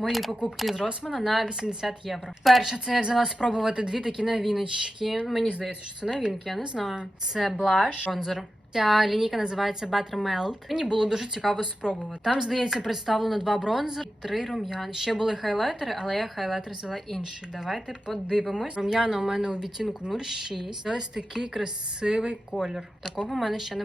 Мої покупки з Росмана на 80 євро. Перше, це я взяла спробувати дві такі новіночки. Мені здається, що це новинки, я не знаю. Це блаш, бронзер. Ця лінійка називається Butter Melt. Мені було дуже цікаво спробувати. Там, здається, представлено два бронзери три рум'ян. Ще були хайлайтери, але я хайлайтер взяла інший. Давайте подивимось. Рум'яна у мене у відтінку 06. Ось такий красивий колір. Такого в мене ще не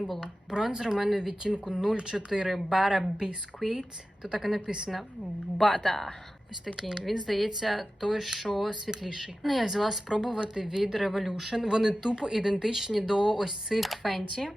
було. Бронзер у мене у відтінку 04 Bara Biscuit. Тут так і написано Бата. Ось такий. Він здається, той, що світліший. Ну, я взяла спробувати від Revolution. Вони тупо ідентичні до ось цих фенті.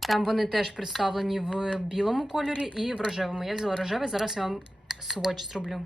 Там вони теж представлені в білому кольорі і в рожевому. Я взяла рожевий, зараз я вам сводч зроблю.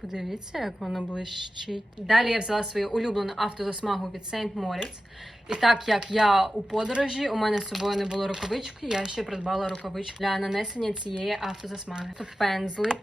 Подивіться, як воно блищить. Далі я взяла свою улюблену автозасмагу від Saint Moritz. І так як я у подорожі, у мене з собою не було рукавички, я ще придбала рукавичку для нанесення цієї автозасмаги. Тобто пензлик.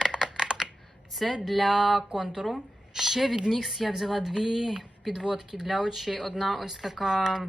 Це для контуру. Ще від NYX я взяла дві підводки для очей. Одна ось така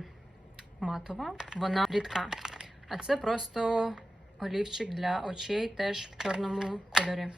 матова, вона рідка. А це просто олівчик для очей, теж в чорному кольорі.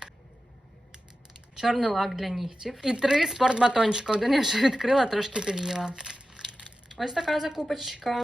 Чорний лак для нігтів. І три спортбатончика. Один я вже відкрила, трошки під'їла. Ось така закупочка.